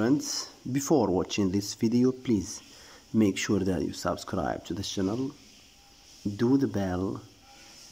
friends before watching this video please make sure that you subscribe to the channel do the bell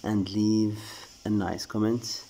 and leave a nice comment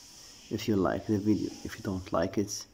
if you like the video. If you don't like it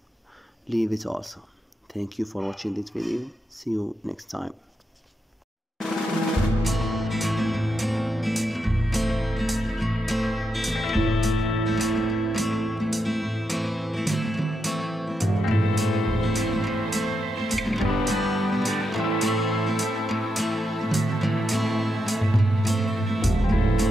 leave it also. Thank you for watching this video. See you next time.